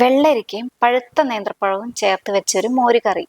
വെള്ളരിക്കയും പഴുത്ത നേന്ത്രപ്പഴവും ചേർത്ത് വെച്ചൊരു മോരുകറി.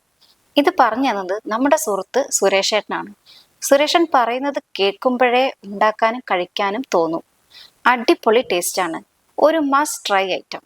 ഇത് പറഞ്ഞു തന്നത് നമ്മുടെ സുഹൃത്ത് സുരേഷേട്ടനാണ്. സുരേഷൻ പറയുന്നത് കേൾക്കുമ്പോഴേ ഉണ്ടാക്കാനും കഴിക്കാനും തോന്നും. അടിപൊളി ടേസ്റ്റ് ആണ്. ഒരു മസ്റ്റ് ട്രൈ ഐറ്റം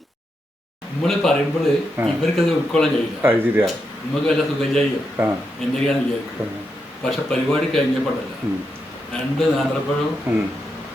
നമ്മൾ പറയുമ്പോൾ ഇവർക്കത് ഉൾക്കൊള്ളാൻ കഴിയില്ല. നമുക്ക് വല്ല സുഖജായിയോ ആ. എന്തൊക്കെയാണെന്ന് വിചാരിക്കും പക്ഷെ പരിപാടി കഴിഞ്ഞപ്പോഴല്ല. രണ്ട് നേന്ത്രപ്പഴവും.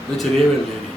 ഒരു ചെറിയ വെള്ളേരി.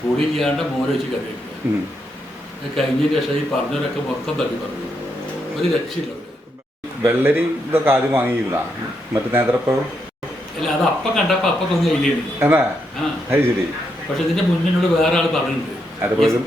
പൊടി ചെയ്യാണ്ട് മോര് വെച്ച് കറി. ഇത് കഴിഞ്ഞതിന് ശേഷം ഈ പറഞ്ഞവരൊക്കെ മൊത്തം തട്ടി പറഞ്ഞു. ഒരു രക്ഷയില്ല അവിടെ. വെള്ളരി ഇതൊക്കെ ആദ്യം വാങ്ങിയില്ല മറ്റു നേന്ത്രപ്പഴം അല്ല അത് അപ്പം കണ്ടപ്പോൾ അപ്പം തോന്നിയ ഐഡിയാണ് അതെ ആ. അത് ശരി. പക്ഷെ ഇതിന്റെ മുന്നിനോട് വേറെ ആൾ പറഞ്ഞിട്ടുണ്ട്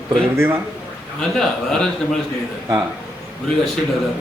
പ്രകൃതി അല്ല വേറെ നമ്മളെ സ്നേഹിതൻ. ഒരു രക്ഷയില്ല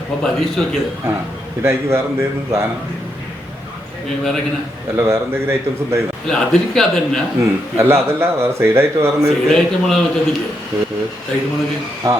അപ്പൊ പരീക്ഷ നോക്കിയത്. ആ. പിന്നെ എനിക്ക് വേറെ എന്തെങ്കിലും സാധനം? വേറെ എങ്ങനെ? അല്ല വേറെ എന്തെങ്കിലും ഐറ്റംസ് ഉണ്ടായിരുന്നു? അല്ല അതിലേക്ക് അതന്നെ. അല്ല അതല്ല വേറെ സൈഡായിട്ട് വേറെ എന്തെങ്കിലും സൈഡായിട്ട് നമ്മളെ മറ്റേതില്ലേ? തൈരുമുളക് ആ.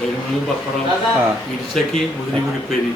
തൈരുമുളക് പപ്പടം ആ. ഇടിച്ചക്കി മുതിരി കുടിപ്പേരി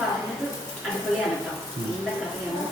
പറഞ്ഞത് അടിപൊളിയാണ് കേട്ടോ. നല്ല കറിയാണ്